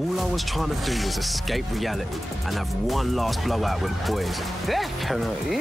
All I was trying to do was escape reality and have one last blowout with the boys. Death penalty?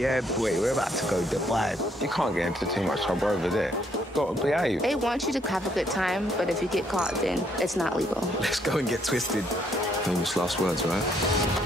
Yeah, boy, we're about to go to Dubai. You can't get into too much trouble over there. Got to behave. They want you to have a good time, but if you get caught, then it's not legal. Let's go and get twisted. Famous last words, right?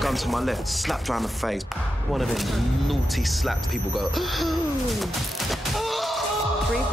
Gun to my left, slapped around the face. One of them naughty slaps people go.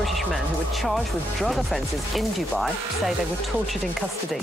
Three British men who were charged with drug offences in Dubai say they were tortured in custody.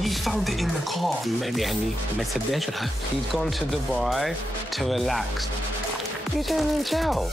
He found it in the car. He's gone to Dubai to relax. What are you doing in jail?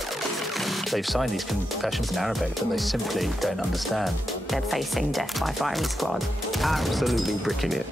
They've signed these confessions in Arabic that they simply don't understand. They're facing death by firing squad. Absolutely bricking it.